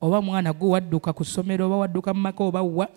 oba mwana gwe wadduka ku ssomero oba wadduka mu maka oba wa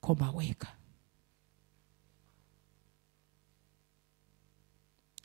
komaweeka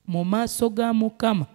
mu maaso ga mukama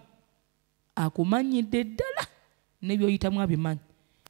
akumanyidde ddala nebyoyitamu abimanyi.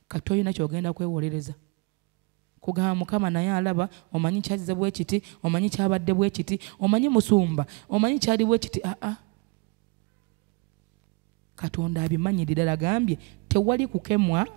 Kati olina kyogenda kwewolereza. Kugamba mukama naye alaba omanyi kyazze bwe kiti omanyi kyabadde bwe kiti omanyi musumba omanyi kyali bwe kiti aa. Katonda abimanyidde ddala agambye tewali kukemwa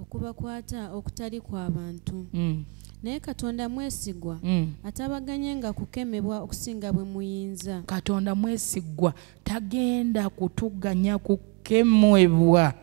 okubakwata okutali kw'abantu mm, naye katonda mwesigwa mm. atabaganyenga kukemebwa okusinga bwe muyinza. Katonda mwesigwa tagenda kutuganya kukemebwa.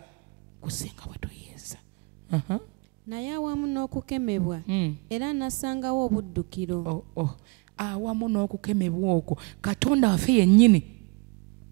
Kusinga bwe tuyinza. Naye awamu n'okukemebwa mm. era nasangawo obuddukiro. Oh, oh. awamu n'okukemebwa okwo. Katonda waffe yennyini.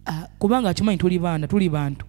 Ah, kubanga akimanyi tuli baana tuli bantu.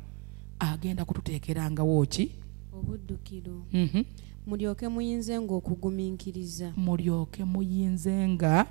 Agenda kututeekerangawo ki obuddukiro. Mhm. mulyoke muyinzenga okugumiikiriza mulyoke muyinzenga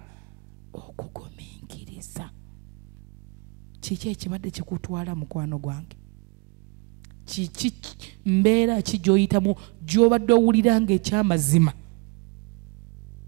okugumiikiriza. Kiki ekibadde kikutwala mukwano gwange? Kiki ki- mbeera ki gy'oyitamu gy'obadde owuliranga ekyamazima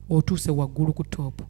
otuuse waggulu ku toopu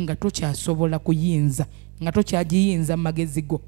nga tokyasobola kuyinza nga tokyagiyinza mu magezi go.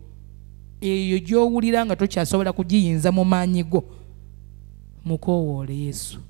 Eyo gy'owulira nga tokyasobola kugiyinza mu maanyi go mukoowoole yesu.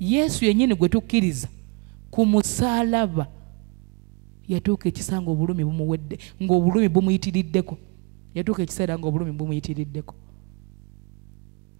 Yesu yennyini gwe tukkiriza ku musaalaba yatuuka ekisanga obulumi bumuwedde ng'obulumi bumuyitiriddeko. Yatuuka ekiseera ng'obulumi bumuyitiriddeko.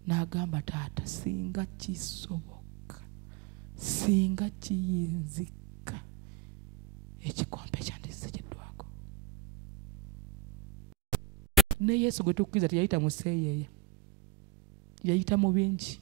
N'agamba taata singa kisoboka singa kiyinzika ekikompe kyandizikiddwako. Ne yesu gwe tukkiriza teyayita mu seeyeeya yayita mu bingi.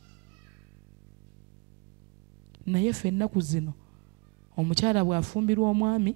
Naye ffe ennaku zino omukyala bw'afumbirwa omwami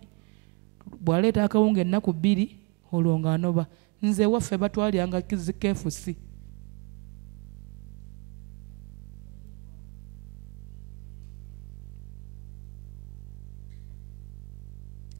bw'aleeta akawunga ennaku bbiri olwo ng'anoba nze waffe batwalyanga zikeefusi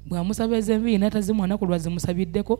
bw'amusaba ez'enviiri n'atazimwana ku lwazimusabiddeko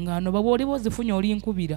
ng'anoba bw'oliba ozifunye olinkubira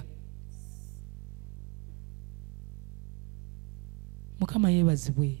mukama yeebazibwe.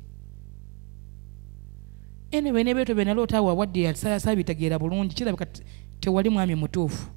Anyway n'ebyoto bye naloota awo awadde yasaabitegeera bulungi kirabika tewali mwami mutuufu.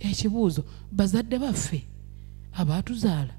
Ekibuuzo bazadde baffe abaatuzaala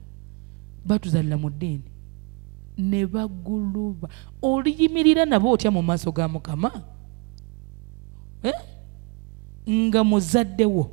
batuzaalira mu ddiini ne baguluba. Oliyimirira nabo otya mu maaso ga mukama? Eh? nga muzaddewo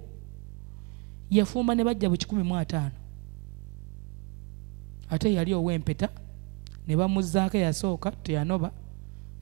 yafumba ne bajja bu kikumi mu ataano ate yali ow'empeta ne bamuzaako eyasooka teyanoba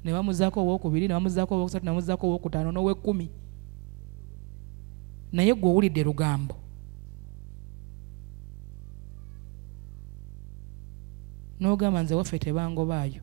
ne bamuzaako owokubiri ne bamuzaako owokusatu ne bamuzaako owokutaano n'ow'ekkumi. Naye gwe owulidde lugambo. N'ogamba nze waffe tebangobaayo.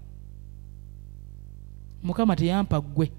Mukama teyampa ggwe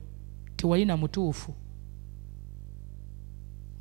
tewali na mutuufu.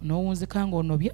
N'owunzika ng'onobye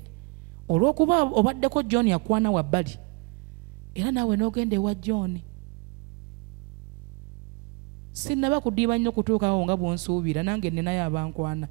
olw'okuba obaddeko john yakwana wabbali era naawe n'ogenda ewa john. Sinnaba kudiiba nnyo kutuukawo nga bw'onsuubira nange ninayo abankwana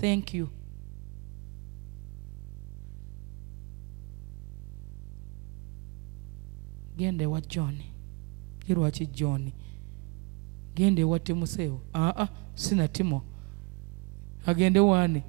thank you. Genda ewa john. Ye lwaki john? Genda ewa timoseewo aa sina timo. Agende waani?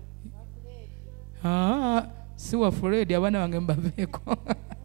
Aa si wa fred abaana bange mbaveeko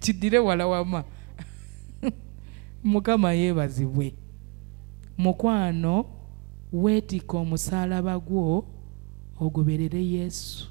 kiddire wala wama. Mukama yeebazibwe. Mukwano weetika omusaalaba gwo ogoberere yesu.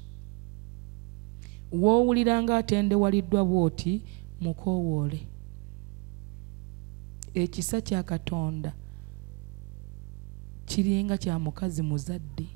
Woowulira nga atendewaliddwa bw'oti mukoowoole ekisa kya katonda kiringa kya mukazi muzadde.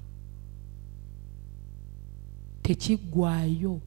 Tekiggwayo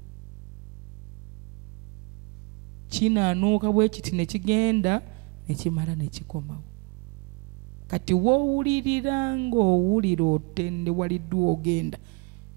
kinaanuuka bwe kiti ne kigenda ne kimala ne kikomawo. Kati woowulirira ng'owulira otendewaliddwa ogenda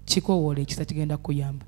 kikowoola ekisa kigenda kukuyamba.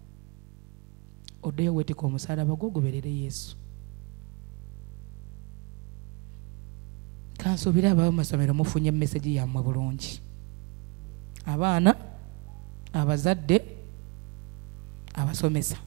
Oddeyo weetika omusaalaba gwo goberere yesu. Kansuubire abawo mu masomero mufunye emesegi yammwe bulungi. Abaana abazadde abasomesa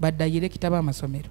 baddayire kitaba amasomero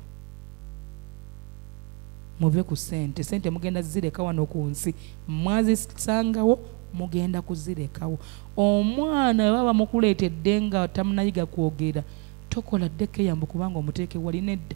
muve ku sente. Sente mugenda zireka wano ku nsi. Mwazisangawo mugenda kuzirekawo. Omwana we baba bamukuleetedde nga tamunayiga kwogera tokola ddeko eyambu kubanga omuteeke wali nedda.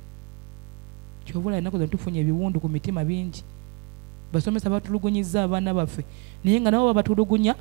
Kyovula ennaku zino tufunye ebiwundu ku mitima bingi. Basomesa batulugunyiza abaana baffe. Naye nga nabo babatulugunya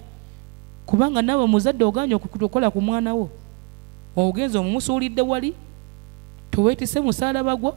kubanga nawe muzadde oganye okukola ku mwana wo. Ogenza omumusuulidde wali toweetise musaala bagwo o-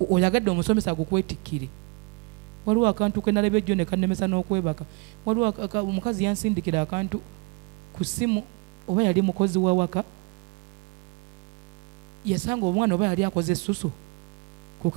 oyagadde omusomesa gukwetikkire waliwo akantu kenalaba ejjo ne kannemesa n'okwebaka. Waliwo omukazi yansindikira akantu ku ssimu oba yali mukozi wa waka. Yasanga omwana oba yali akoze essusu ku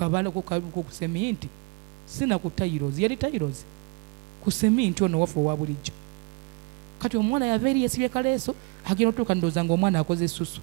seminti sina ku tairos yali tairos ku seminti ono waffe owa bulijjo. Kati omwana yava eri yesibye kaleeso agenda otuuka ndowooza nga omwana akoze essusu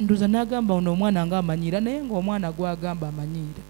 ndowooza n'agamba ono omwana nga amanyiira naye ngaomwana gwagamba amanyiira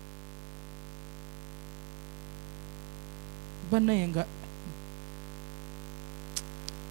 bannaye nga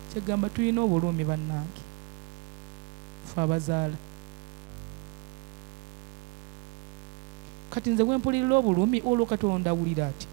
kyegamba tulina obulumi bannange fe abazaala. Kati nze bwempulirira obulumi olwo katonda awulira ati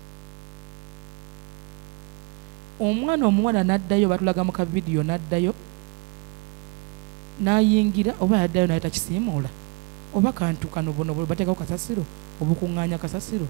omwana omuwala n'addayo batulaga mu kavidiyo n'addayo n'ayingira oba yaddayo naye takisiimuula oba kantu kano buno bwe bateekako kasasiro obukuŋŋaanya kasasiro.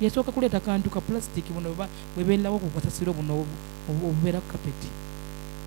Yasooka kuleeta kantu ka pulasitiki buno beererawo ku kasasiro buno obu- obu- obubeera ku kapeti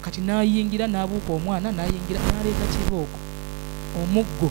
kati n'ayingira n'abuuka omwana n'ayingira n'aleeta kibooko omuggo.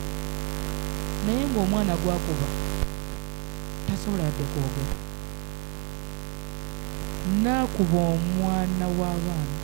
Naye ng'omwana gwakuba tasobola yadde kwogera. N'akuba omwana w'abaana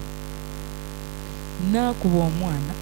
n'akuba omwana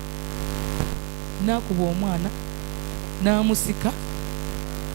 n'akuba omwana n'amusika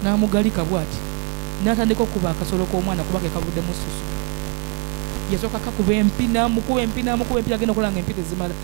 n'amugalika bw'ati n'atandika okuba akasolo k'omwana kuba ke kavuddemu susu yasooka kakuba empi n'amukuba empi n'amukuba empi agenda okola nga empi tezimala.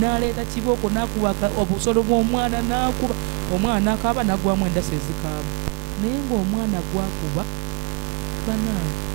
N'aleeta kibooko n'akuba obusolo bw'omwana n'akuba omwana n'akaaba n'aggwamu endasa ezikaaba naye ng'omwana gwakuba banaani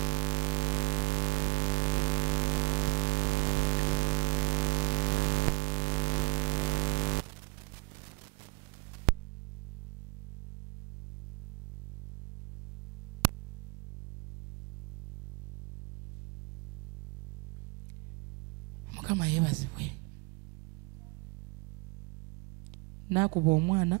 n'akuba omwana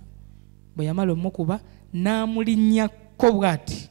bwe yamala omukuba n'amulinnyako bw'ati.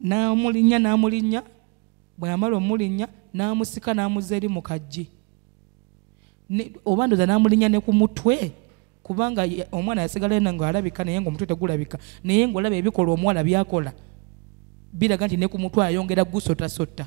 N'amulinnya n'amulinnya bwe yamala omulinnya n'amusika n'amuzza eri mu Ne- oba ndoza n'amulinnya ne ku mutwe kubanga omwana yasigala yena ng'alabika naye ng'omutwe tegulabika naye ng'olaba ebikola omuwala byakola biraga nti ne ku mutwe ayongera gusotasota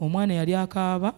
omwana yali akaaba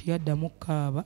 teyaddamu kukaaba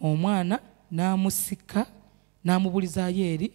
omwana n'amusika n'amubulizaayo eri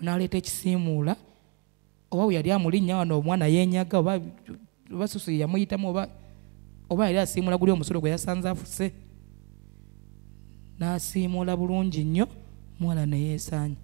n'aleeta ekisiimuula. Oba bwe yali amulinnya wano omwana yeenyaga oba oba susu yamuyitamu oba oba yali asiimula guli omusolo gwe yasanze afuse. N'asiimuula bulungi nnyo omuwala ne yeesaanya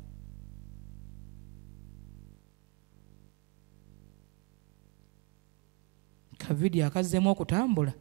kavidiyo akazzeemu okutambula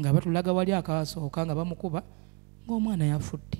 nga batulaga wali akasooka nga bamukuba ng'omwana yafudde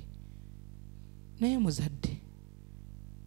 naye muzadde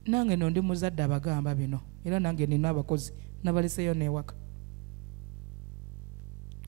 nange no ndi muzadde abagamba bino era nange nina abakozi nabaleseyo n'ewaka.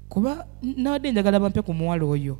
Kuba n- nabadde njagala bampe ku muwala oyo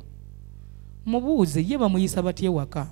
mubuuze ye bamuyisa batya ewaka?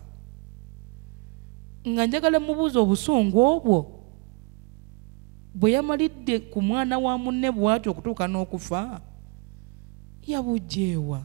Nga njagala mubuuze obusungu obwo bwe yamalidde ku mwana wa munne bw'ati okutuuka n'okufa yabugjeewa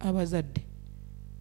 abazadde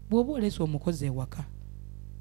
bw'oba oleese omukozi ewaka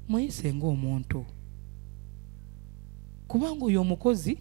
muyise ng'omuntu. Kubanga oyo omukozi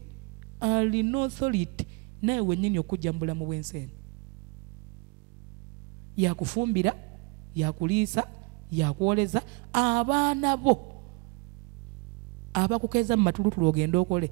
alina authority naye wennyini okujja mu bulamu bw'ensi eno. Yakufumbira yakuliisa yakwoleza abaana bo abakukeeza mu matulutulu ogende okole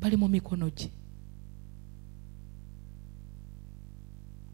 bali mu mikono gye.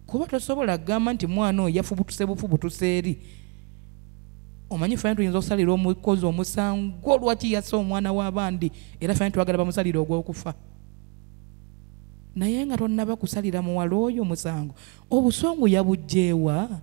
Kuba tosobola kugamba nti mwana oyo yafubutuse bufubutuse eri? Omanyi fene tuyinza okusalira omukozi omusango? Lwaki yassa omwana w'abandi era fene twagala bamusalire ogw'okufa? Naye nga tonnaba kusalira muwala oyo omusango obusongu yabugjeewa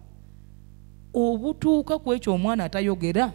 obutuuka ku ekyo omwana atayogera?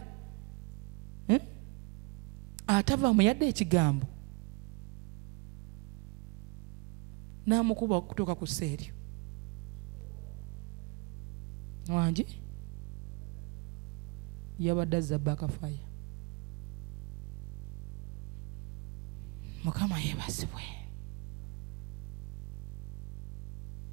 Eh? atavaamu yadde ekigambo n'amukuba okutuuka ku seeryo wangi yabadde azza bakafaya mukama yeebazibwe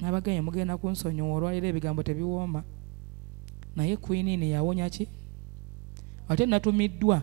nabagaye mugenda kunsonyiwa olwaliro ebigambo tebiwooma naye kwiniini yawonya ki ate natumiddwa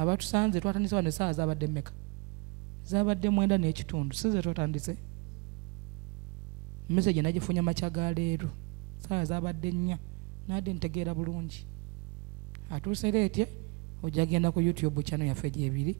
abatusanze twatandise wano esaawa zabadde mmeka zabadde mwenda n'ekitundu size twatandise mesegi nagifunye makya ga leero. Saawa zabadde nnya nadde ntegeera bulungi. Atuuse leetye ojja genda ku youtube chano yaffe gyebiri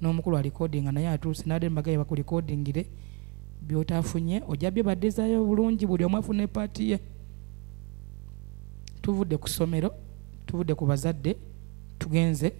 n'omukulu alikodinga naye atuuse nadde mbagaye bakulikodingire byotaafunye ojja byebaddizayo bulungi buli omu afuna epaati ye. Tuvudde ku ssomero tuvudde ku bazadde tugenze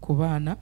ku baana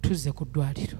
tuzze ku ddwaliro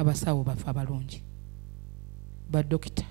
abasawo baffe abalungi. Badokita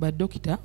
badokita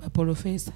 baprofesa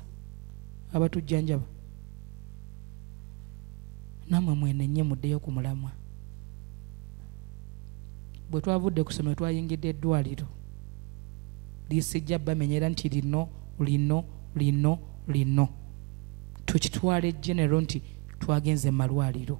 abatujjanjaba. Nammwe mwenenye muddeyo ku mulamwa. Bwe twavudde ku ssomero twayingidde eddwaliro lisijja bamenyera nti lino lino lino lino. Tukitwala egenero nti twagenze mu malwaliro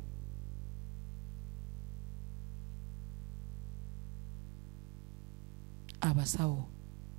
abasawo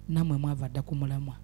nammwe mwava dda ku mulamwa.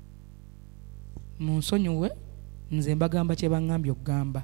Munsonyiwe nze mbagamba kye baŋŋambye okugamba.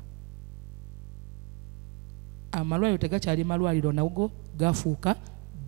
Amalwaliro tegakyali malwaliro nago gafuuka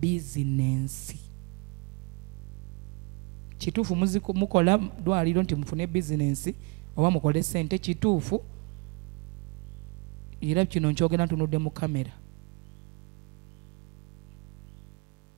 bizinensi. Kituufu mukola lwaliro nti mufune bizinensi oba mukole sente kituufu era kino nkyogera ntunudde mu kamera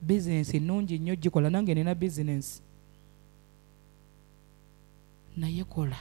bizinensi nungi nnyo gikola nange nina bizinensi naye kola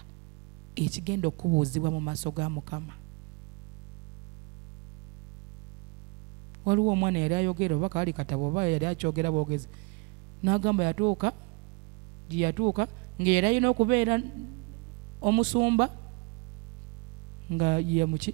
ekigenda okubuuzibwa mu maaso ga mukama. Waliwo omwana yali ayogera oba kaali katabo oba yali akyogera bwogezi n'agamba yatuuka gye yatuuka ng'era alina okubeera omusumba nga ye muki?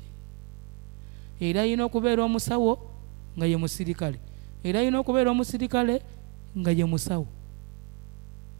Era alina okubeera omusawo nga ye musirikale era alina okubeera omusirikale nga ye musawo.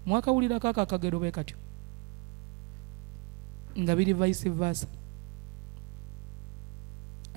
Mwakawulirako ako akagero bwe katyo? Nga biri vice versa.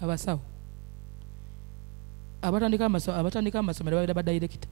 Abasawo. Abatandika amaso- abatandika amasomero babeera badayirekita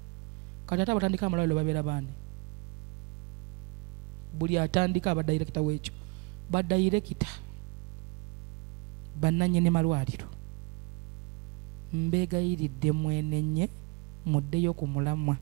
kati ate abatandika amalwaliro babeera baani buli atandika abadayirekita wekyo. Badayirekita bannanyini malwaliro. Mbeegayiridde mwenenye muddeyo ku mulamwa.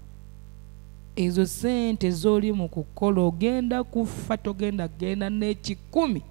Ezo sente z'oli mu kukola ogenda kufa togenda genda n'ekikumi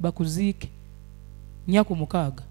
bakuziike. Nnya ku mukaaga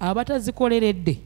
abatazikoleredde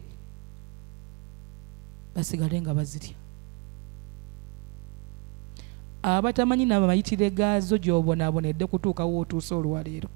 basigale nga bazirya. Abatamanyi namayitire gaazo gy'obonaabonedde kutuuka wootuuse olwaleero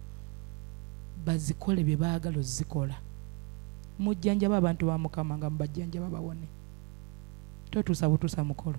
bazikole bye baagala ozikola. Mujjanjaba abantu ba mukama nga mubajjanjaba bawone totuusa butuusa mukolo.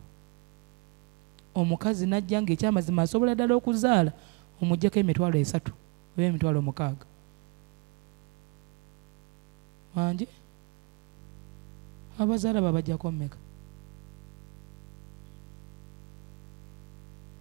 Omukazi najja nga ekyamazima asobola ddala okuzaala omugjako emitwalo esatu oba emitwalo mukaaga. Wangi abazaala babajjako mmeka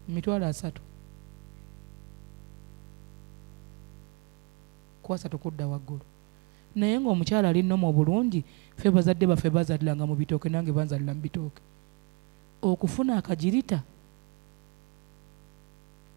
mitwalo asatu. Kwasatu kudda waggulu. Naye ng'omukyala alinoma obulungi ffe bazadde baffe bazaliranga mu bitooke nange banzalira mu bitooke. Okufuna akagirita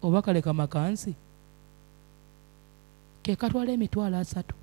oba kaleka makansi ke katwala emitwalo asatu.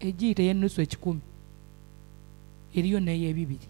Egiyita ey'ennusu ekikumi eriyo n'ey'ebibiri.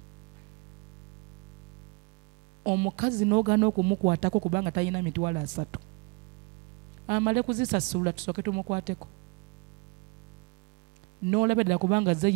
Omukazi n'ogaana okumukwatako kubanga talina mitwalo asatu. Amale kuzisasula tusooke tumukwateko n'olaba ddala kubanga ze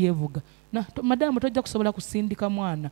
to- madamu tojja kusobola kusindika mwana.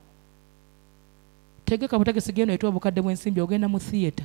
Tegeka butegesi genda etwa obukadde bw'ensimbi ogenda mu thiyeta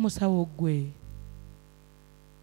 musawo gwe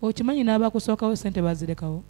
okimanyi n'abakusookawo sente bazirekawo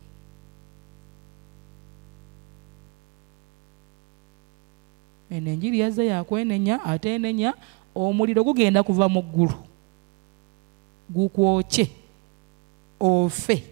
eno enjiri yazze yakwenenya ate enenya omuliro gugenda kuva mu ggulu. Gukwokye ofe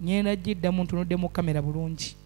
nyenda giddamu ntunudde mu kamera bulungi.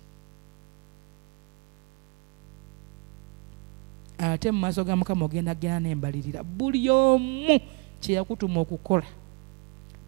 Ate mu maaso ga mukama ogenda genda nembalirira buli omu kyeyakutuma okukola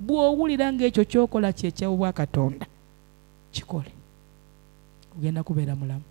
bw'owulira ngaekyo kyokola kyekyawubwa katonda kikole. Ogenda kubeera mulamu.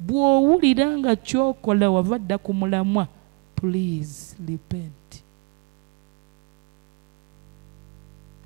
Bw'owulira nga kyokola wava dda ku mulamwa please repent.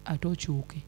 Ate okyuke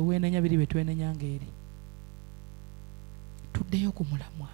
teweenenya biri bye twenenya ngaeri tuddeyo ku mulamwa.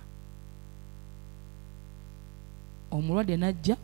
Omulwadde najja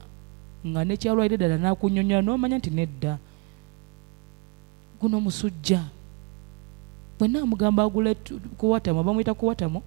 nga nekyalwaire ddala nakunyonyola n'omanya nti nedda. Guno musujja. Bwe naamugamba agule tu- kuwatamu bamwyita kuwatamu?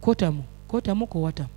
Kotamu kotamu kuwatamu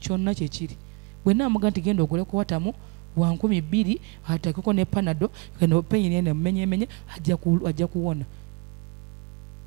kyonna kyekiri bwe naamugamba nti genda ogule kuwatamu wa nkumi bbiri ateekeko ne panado eno peyini ene mumenyemenye ajja ku- ajja kuwona.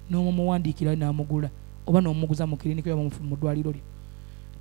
N'omumuwandiikira n'amugula oba n'omuguza mu kiriniki oba mu- ddwaliro lyo.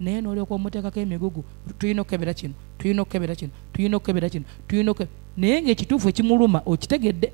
Naye n'olyoka omuteekako emigugu tulina okukebera kino tulina okukebera kino tulina okukebera kino tulina naye ngaekituufu ekimuluma okitegedde.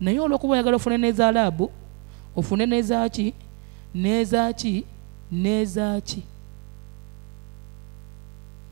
Naye olw'okuba oyagala ofune n'ezalaabu ofune n'ezaki n'ezaki n'ezaki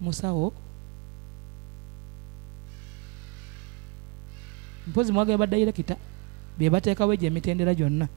musawo. Mpozi mwagala badayirekita bye bateekawo egyo emitendera gyonna.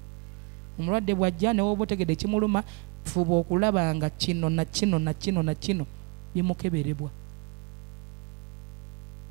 Omulwadde bw'ajja newoba otegedde ekimuluma fuba okulaba nga kino na kino na kino na kino bimukeberebwa.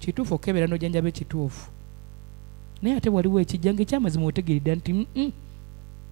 Kituufu okukebera n'ojanjaba ekituufu. Naye ate waliwo ekijja nga ekyamazima otegeredde nti "Mm,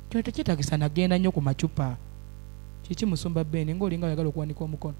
kino tekyetagisa nagenda nnyo ku macupa. Kiki musumba beeni ngaolinga oyagala okuwanika omukono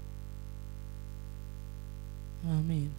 amin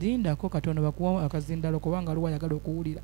lindako katonda bakuwa akazindalo kubanga aliwo ayagala okuwulira.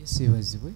Yesu ebazibwe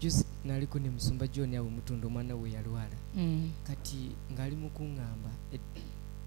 juzi naliko ne musumba john awe mutunda omwana we yalwala. Mm, kati ng'ali mu kuŋŋamba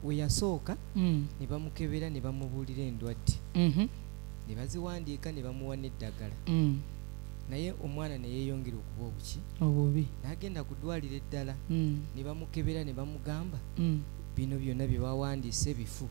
we yasooka mm, ne bamukebera ne bamubuulira endwadde. Mhm, ne baziwandiika ne bamuwa n'eddagala. Mm. naye omwana ne yeeyongera okuba obuki. Obubi. N'agenda ku ddwaliro eddala. Mm, ne bamukebera ne bamugamba bino byonna bye bawandiise bifu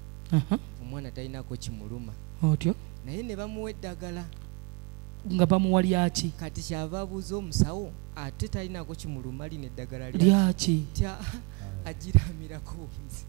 omwana talinako kimuluma. Otyo? Naye ne bamuwa eddagala. Nga bamuwa lyaki kati kyava abuuza omusawo ate talinako kimuluma lina eddagala lya lyaki agiramirako nzi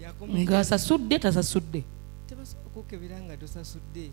ng'asasudde tasasudde. tebasobola kukebera nga tosasudde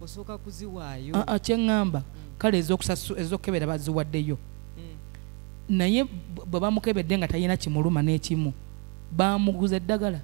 osooka kuziwaayo. Aa, kyeŋŋamba Mm, kale ez'okukebera baziwaddeyo. Mm. naye bwe- bamukebedde nga talina kimuluma n'ekimu bamuguza eddagala.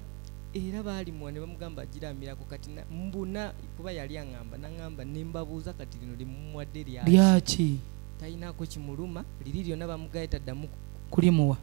Era baalimuwa ne bamugamba agiramirako kati na- mbuna kuba yali aŋŋamba naŋŋamba nembabuuza kati lino limumuwadde lyaki? Talinako kimuluma liri lyonna bamugaye taddamu kulimuwa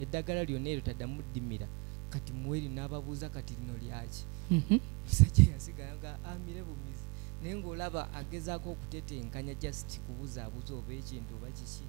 eddagala lyonna eryo taddamu ddimira. Kati muweri n'ababuuza kati lino lyaki? Mhm. musajja yasigala nga amire bumizi naye ng'olaba agezaako okutetenkanya just kubuzaabuza oba ekintu oba kiki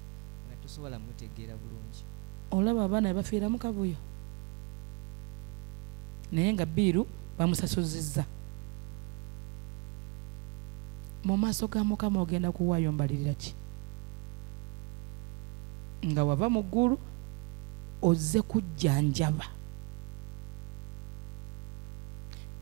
nga tosobola mutegeera bulungi. Olaba abaana be bafiira mu kavuyo naye nga biiru bamusasuzizza. Mu maaso ga mukama ogenda kuwaayo mbalirira ki nga wava mu ggulu ozze kujjanjaba.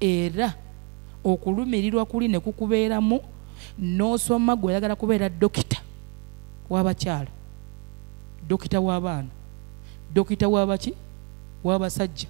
Era okulumirirwa kuli ne kukubeeramu n'osoma gwe oyagala kubeera dokita w'abakyala. Dokita w'abaana. Dokita w'abaki? W'abasajja.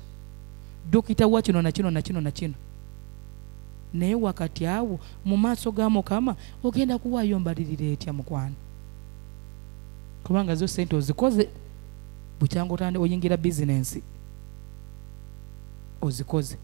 Dokita wa kino na kino na kino na kino. Naye wakati awo mu maaso ga mukama ogenda kuwaayo mbalirira etya mukwano kubanga zo sente ozikoze bukyanga otande oyingira bizinensi ozikoze.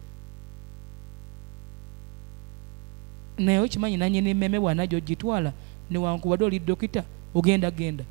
Naye okimanyi nanyini mmeme bwana gyogitwala newankubadde oli dokita ogenda genda.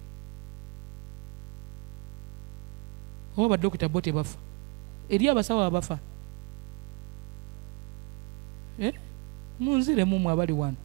Oba badokita bo tebafa? Eri abasawo abafa? Eh? munzire mumwe abali wano.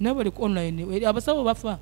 Naye bali ku online abasawo bafa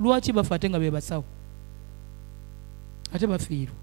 lwaki bafa ate nga be basawo? Ate bafiirwa.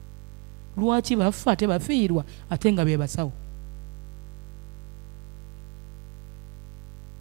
Lwaki bafa ate bafiirwa ate nga be basawo?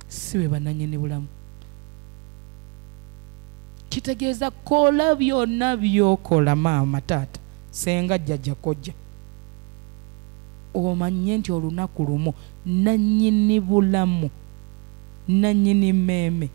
Si be bananyini bulamu. Kitegeeza kola byonna byokola maama taata senga jjajja kojja. Omanye nti olunaku lumu nanyini bulamu nanyini mmeeme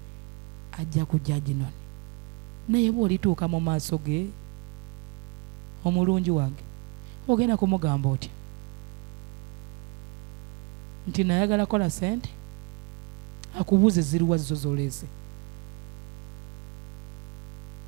ajja kujja ginoni naye bw'olituuka mu maaso ge omulungi wange ogenda kumugamba otya? Nti nayagala kola sente akubuuze ziruwa zizo zoleese.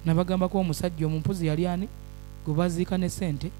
Nabagambako omusajja omumpuzi yali ani? Gwe baziika ne sente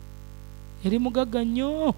yali mugagga nnyo.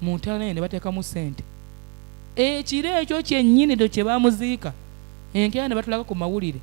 Mu ntala naye ne bateekamu sente ekiro ekyo kyennyini do kye bamuziika enkeera ne batulaga ku mawulire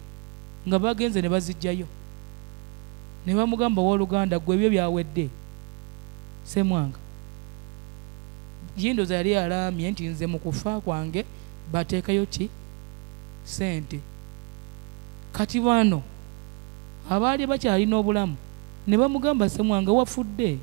nga bagenze ne bazijjayo ne bamugamba owooluganda gwe ebyo byawedde semwanga. Yindoza yali alaamye nti nze mu kufa kwange bateekayo ki? Sente kati bano abaali bakyalina obulamu ne bamugamba semwanga wafudde.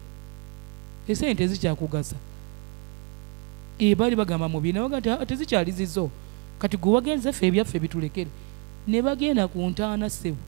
Esente tezikyakugasa e baali bagamba mubi naye baga nti "Ah, tezikyali zizo. Kati gwe wagenze ffe ebyaffe bitulekere ne bagenda ku ntaana ssebo.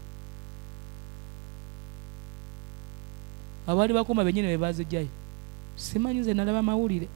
Abaali bakuma bennyini be bazijjayo simanyi nze nalaba mawulire.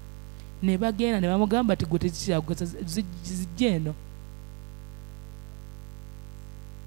Ne bagenda ne bamugamba ti gwe tezikyakugasa zi- zijja eno.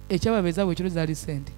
Ekyababeeza bwe kiro zaali sente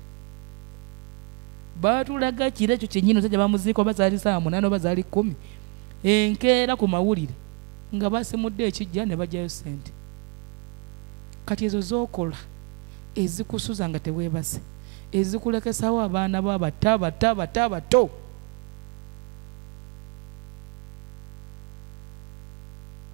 baatulaga kiro ekyo kyennyini osajja bamuziika oba zaali saa munaana oba zaali kumi enkeera ku mawulire nga basimudde ekijja ne bajjayo sente kati ezo z'okola ezikusuza nga teweebase ezikulekesawo abaana bo abato abato abato abato.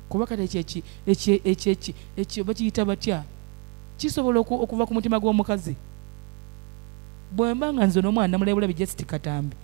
Kuba kati ekyo eki- eki- eki- eki- ekyo bakiyita batya? Kisobola oku- okuva ku mutima gw'omukazi. Bwe mba nga nze n'omwana namulabula bijesiti katambi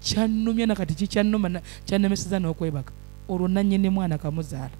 kyannumya nakati kikyannuma kyannemeseza n'okwebaka olwo nannyini mwana kamuzaala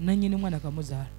nannyini mwana kamuzaala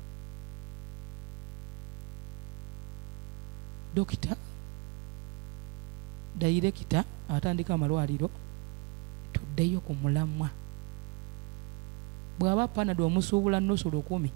dokita? Dayirekita atandika amalwaliro. Tuddeyo ku mulamwa. Bw'aba panado omusuubula nusu lukumi.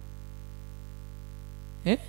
Eh?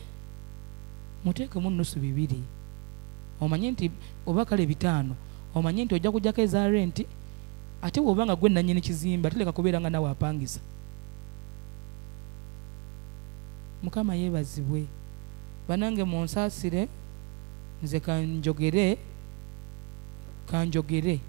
muteekemu nusu bibiri. Omanye nti oba kale bitaano. Omanye nti ojja kujjako eza renti ate bw'oba nga gwe nannyini kizimbe ate leka kubeera nga nawe apangisa mukama yeebazibwe. Banange munsaasire nze kanjogere kanjogere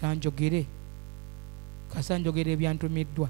kanjogere kasa njogere ebyantumiddwa.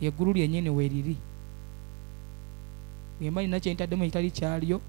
Yeggulu lyennyini weeriri bwemba nina kyentaddemu ekitali kyalyo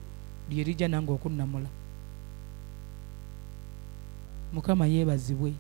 lye lijja nange okunnamula mukama yeebazibwe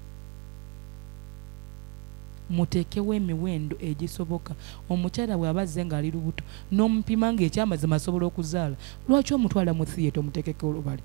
muteekewo emiwendo egisoboka. Omukyala bw'aba azze ng'ali lubuto n'omupima ng'ekyamazima asobola okuzaala lwaki omutwala mu thiyeta omuteekeko olubale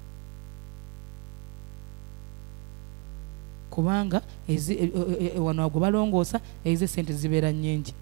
kubanga e- e- e- wano agwe balongoosa ezo sente zibeera nnyingi.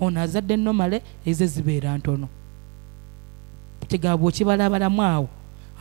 Ono azadde nomale ezo zibeera ntono. Kigaba okibalabalamu awo.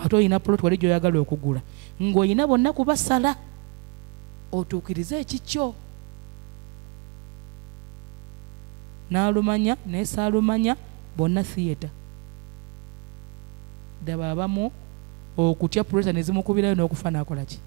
Ate olina poloti wali gy'oyagala okugula. Ng'olina bonna kubasala otuukirize ekikyo n'alumanya naye saalumanya bonna thiyeta ddaba abamu okutya puresa ne zimukubirayo n'okufa n'akola ki?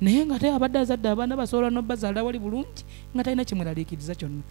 Naye nga te abadde azadde abaana basobola n'obbazaala wali bulungi nga talina kimweraliikiriza kyonna.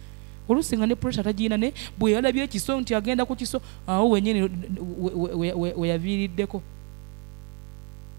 Oluusi nga ne puresa tagiina naye bwe yalabye ekiso nti agenda ku kiso awo wenyini we- we- we- we- we yaviiriddeko.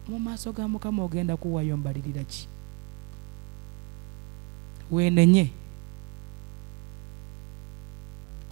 Mu maaso ga mukama ogenda kuwaayo mbalirira ki? Weenenye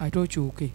I told kyuke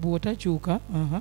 bw'otakyuka aha.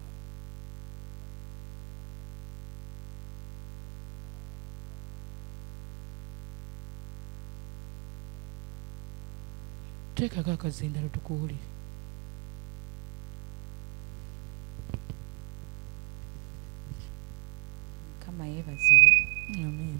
Teekako akazindalo tukuwulire mukama yeebazibwe amen.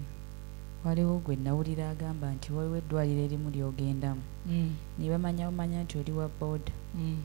Waliwo gwe nawulira agamba nti waliwo eddwaliro erimu lyogendamu. Mm, ne bamanya bumanya nti oli wa booda mm,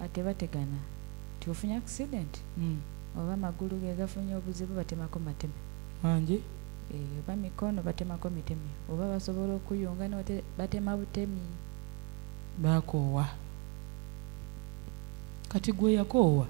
ate bategana nti ofunye accident? Mm. oba amagulu ge gafunye obuzibu batemako mateme? Wangi Eh, oba mikono batemako miteme? Oba basobola okuyunga batema butemi? Bakoowa. Kati gwe yakoowa?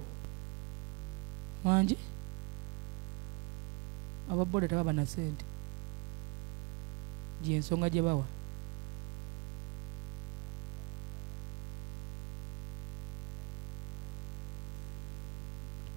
Wangi ababoda tebaba na sente gyensonga gye bawa.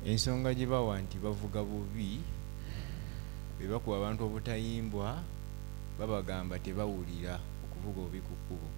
Ensonga gye bawa nti bavuga bubi bwe bakuba abantu obutayimbwa babagamba tebawulira okuvuga obubi ku kkubo.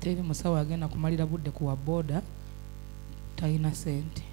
Teri musawo agenda kumalira budde ku wa boda talina sente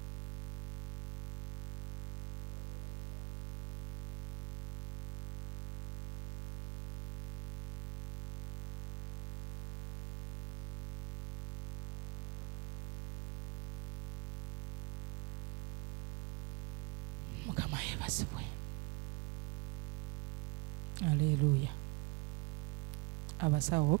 abasawo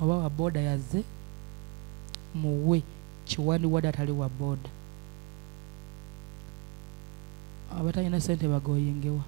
oba wa booda yazze muwe kiwandi wadde atali wa booda. Abatalina sente bagoyingewa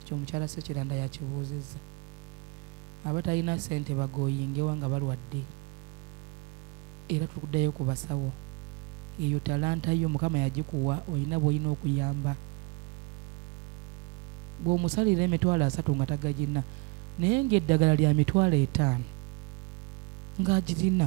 ekyo omukyala sekiranda yakibuuzizza. Abatalina sente bagoyingewa nga balwadde. Era tukuddayo ku basawo eyo talanta yo mukama yagikuwa olina bwolina okuyamba bw'omusalira emitwalo asatu nga tagagina naye ng'eddagala lya mitwalo etaano ng'agirina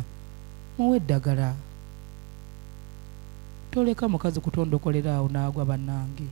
muwe eddagala. Toleka mukazi kutondokolera awo n'agwa bannange.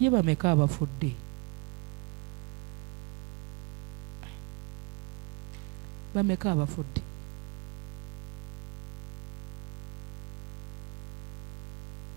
Ye bameka abafudde? Bameka abafudde?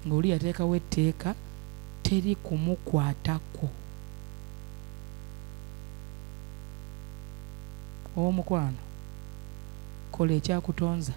Ng'oli yateekawo etteeka teri kumukwatako. Ow'omukwano kola ekyakutonza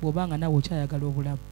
bw'oba nga nawe okyayagala obulamu.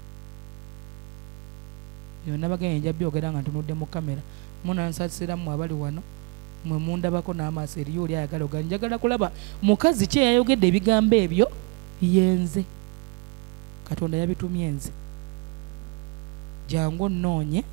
Byonna bagenda nja byogera nga ntunudde mu kamera. Munansasiramu abali wano mwe mundabako n'amaaso eriyo oli ayagala oga njagala kulaba mukazi ki eyayogedde ebigambo ebyo? Yenze. Katonda yabitumye nze. Jangu onnoonye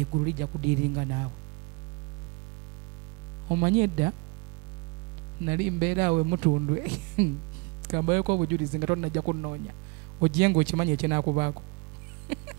eggulu lijja kudiiringa naawe omanyi edda nali mbeera awo emutundwe kambayoko obujulizi nga tonajja kunnoonya ogiye ngaokimanyi ekinaakubaako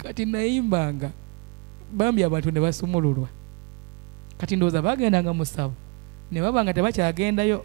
kati nayimbanga bambi abantu ne basumululwa. Kati ndowooza bagendanga mu ssabo ne baba nga tebakyagendayo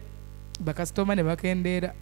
bakasitoma ne bakendeera.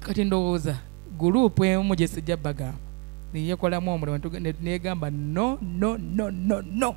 Kati ndowooza gurupu emu gye sijja bagamba niyekolamu omulimu negamba no no no no no.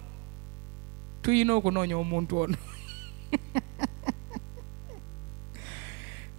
Tuyina okunoonya omuntu ono.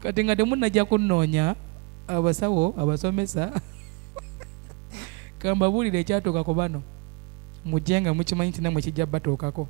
Kati nga temunajja kunnoonya abasawo abasomesa kambabuulire ekyatuuka ku bano. Mujje nga mukimanyi nti namwe kijja batuukako.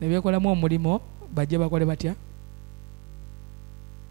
Ne beekolamu omulimo bajje bakole batya?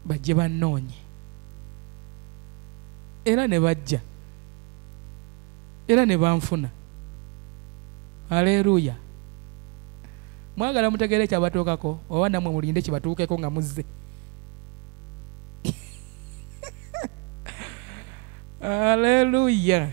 Bajje bannoonye era ne bajja. Era ne banfuna. Aleluya mwagala mutegeere kyabatuukako oba nammwe mulinde kibatuukeko nga muzze. Aleluya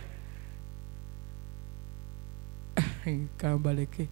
kambaleke.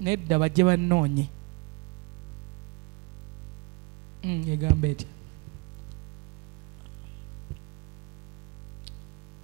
Nedda bajje bannoonye. Mm, egamba etya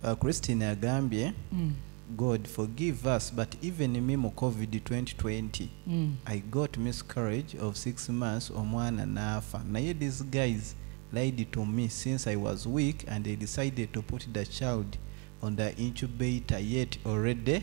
Uh, Christine agambye Mm, God forgive us but even me mu covid 2020 mm. I got miscarriage of six months omwana n'afa. Naye these guys lied to me since I was weak and they decided to put the child on the incubator yet already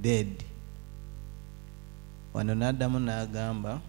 dead. Wano n'addamu n'agamba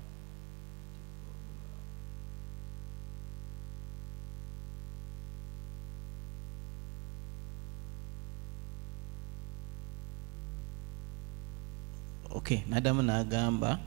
okay n'addamu n'agamba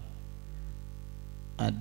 a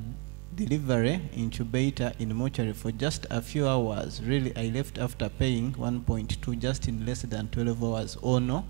delivery incubator in mortuary for just a few hours. Really i left after paying 1.2 just in less than 12 hours. Ono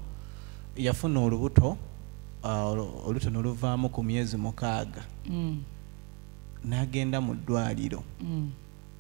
yafuna olubuto uh, olu- olutono oluvaamu ku myezi mukaaga. Mm, n'agenda mu ddwaliro. Mm.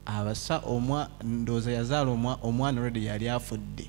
abasa omwa ndowooza yazaala omwa- omwana olwedde yali afudde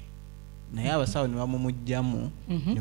naye abasawo ne bamumugjamu Mhm. ne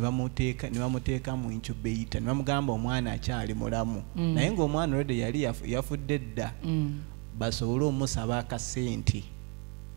bamuteeka mu incubator ne bamugamba omwana akyali mulamu Mm. naye ng'omwana olwedde yali yafu- yafudde dda Mm. basobole omusaba akasente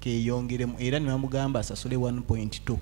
keyongeremu era ne bamugamba asasule 1.2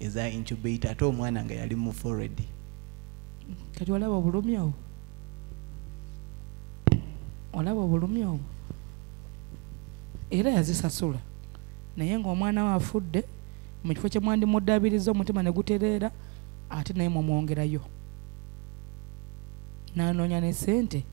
eza incubator ate omwana nga yali mu foredi kati olaba obulumi obwo olaba obulumi obwo era yazisasula naye ng'omwana we afudde mu kifo kye mwandimuddaabiriza omutima ne gutereera ate naye mumwongerayo n'anoonya ne sente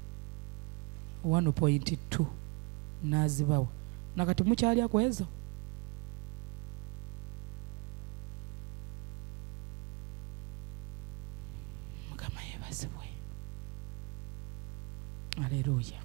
1.2 n'azibawa. Nakati mukyalya ku ezo mukama yeebazibwe. Aleluya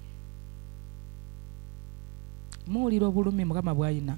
muwulira obulumi mukama bw'alina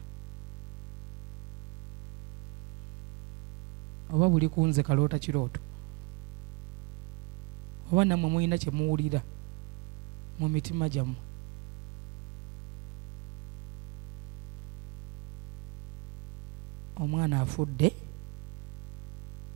oba buli kunze kaloota kirooto oba nammwe mulina kye muwulira mu mitima gyammwe. Omwana afudde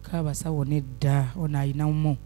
kaabasawo nedda ono ayinamu.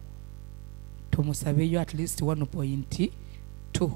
Tumusabeyo at least 1.2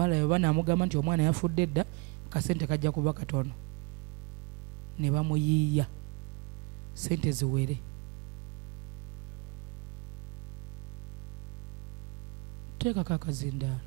balabe banamugamba nti omwana yafudde dda kasente kajja kuba katono. Ne bamuyiiya. Sente ziwere. Teekako akazindaalo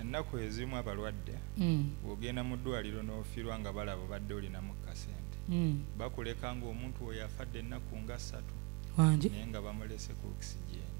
ennaku ezimu abalwadde Mm, bw'ogenda mu ddwaliro n'ofiirwa nga balaba obadde olinamu kasente mm. bakuleka ng'omuntu oyo afadde ennaku nga ssatu wangi naye nga bamulese ku oxygen.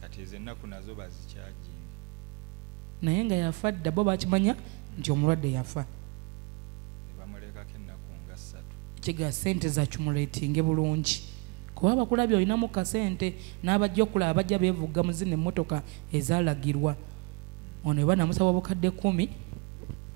Kati ezo ennaku nazo bazikyagingi naye nga yafa dda bo bakimanya nti omulwadde yafa. Ne bamulekako ennaku nga ssatu. Kiga sente zakimulatinge bulungi? Kuba abakulabye olinamu kasente n'abajja okulaba bajja beevuga mu zino emmotoka ezaalagirwa. Ono eba namusaba obukadde kumi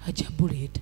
ajja buleeta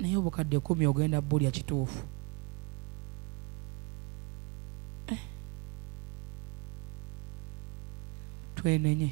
naye obukadde kumi ogenda bulya kituufu. Eh. twenenye.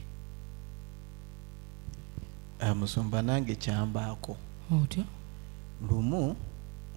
Ah, musumba nange kyambaako. Otya? Lumu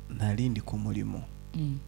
nali ndi ku mulimu. Mm,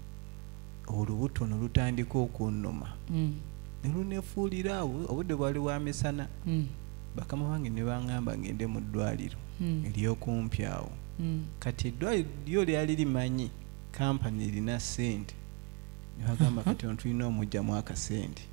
olubuto ne lutandika okunnuma. Mm, ne lunefuulira awo obudde bwali bwa misana. Mm, bakama bange ne baŋŋamba ngende mu ddwaliro ery'okumpi awo. Kati eddwaliro lyo lyali limanyi kampani erina ssente ne bagamba kati ono tulina omugjamu akasente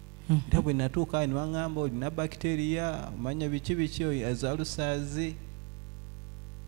era bwe natuuka awo ne baŋŋamba olina bakiteriya omanya biki biki oyo azalusaazi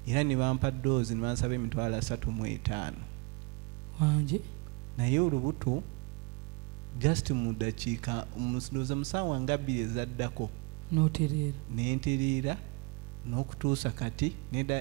era ne bampa ddoozi ne bansaba emitwalo asatu mu etaano. Wangi naye olubuto just mu dakiika ndowooza musaawa nga bbiri ezaddako. N'otereera. Nentereera n'okutuusa kati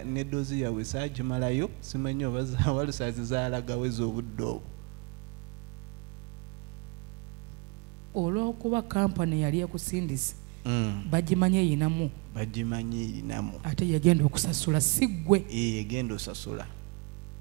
neddoozi yaabwe saagimalayo simanyi oba za- walusaazi zaalagaweza obudde obwo. Olw'okuba kampani yali ekusindise Mm, bagimanye eyinamu? Bagimanyi erinamu ate yagenda okusasula si ggwe? Ee egenda osasula.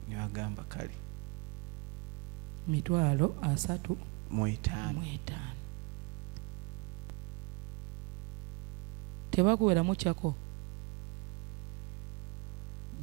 Ne bagamba kale. Mitwalo asatu mu etaano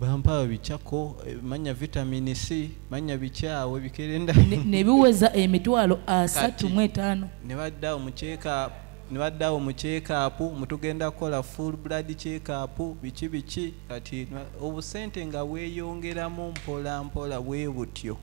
bampaaba bikyako eh, manya vitamini c manya bikyawe bikerenda Ne- ne biweza emitwalo asatu mu etaano. ne baddawo mu check-up ne baddawo mu check-up mutugenda kukola full blood check-up biki biki. Kati obusente nga bweyongeramu mpola mpola bwe butyo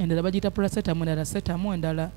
endala bagiyita purasetamu endala setamu endala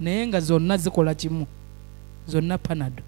naye nga zonna zikola kimu. Zonna panado.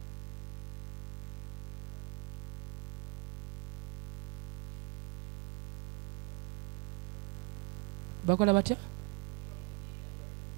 Bakola batya?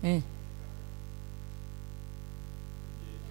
Eh.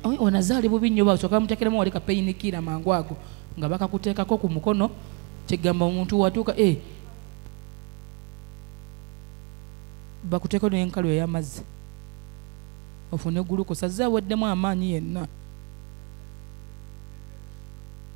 Onazaali bubi nnyo basooka bamuteekeramu wali kapeyinikira mangu ago nga bakakuteekako ku mukono kigamba omuntu watuuka bakuteeko n'enkalu ey'amazzi. Ofune gulukosa zaaweddemu amaanyi yenna.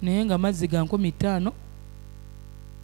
Naye nga mazzi ga nkumi ttaano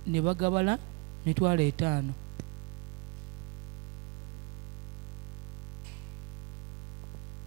ne bagabala mitwalo etaano.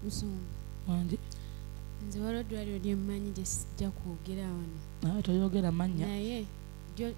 Musumba wangi nze waliwo eddwaliro lyemmanyi gye sijja kwogera wano. Naye toyogera mannya naye lyo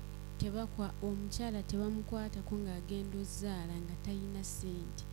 tebakwa omukyala tebamukwatako ng'agenda ozaala nga talina ssente.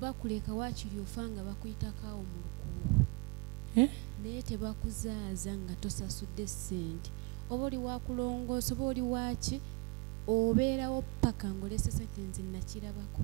Bakuleka waakiri ofa nga bakuyitako awo mu lukuubo. Eh? naye tebakuzaaza nga tosasudde ssente. Oba oli wakulongoosa oba oli waaki obeerawo paka ng'olese sente nze nakirabako.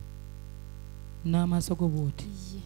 N'amaaso go bw'oti? Ye.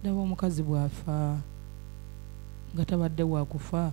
Ndaba omukazi bw'afa nga tabadde wakufa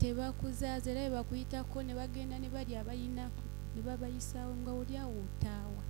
tebakuzaaza era bwe bakuyitako ne bagenda ne bali abayina ne babayisaawo nga oli awo otaawa.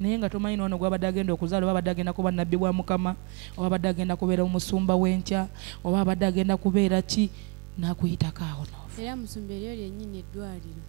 Naye nga tomanyi noono gwabadde agenda okuzaala oba abadde agenda kuba nabbi bwa mukama oba abadde agenda kubeera omusumba w'enkya oba abadde agenda kubeera ki n'akuyitako awo noofa era musumba eryo lyennyini eddwaliro.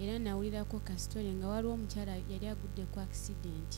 Era nawulirako kasitole nga waliwo omukyala yali agudde ku accident.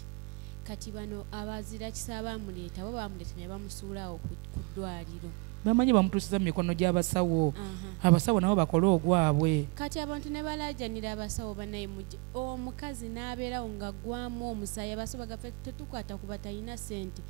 Kati bano abazira kisa bamuleeta bo bamuleeta ne bamusuulawo ku ku ddwaliro bamanyi bamutuusiza mu mikono gy'abasawo. Aha. abasawo nabo bakole ogwabwe. Kati abantu ne balaajanira abasawo banaye mujje omukazi n'abeerawo nga gwamu omusaayi abasawo bagaffe tetukwata ku batalina ssente.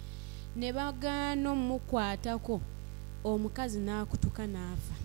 Ne bagaana omukwatako omukazi n'akutuka n'afa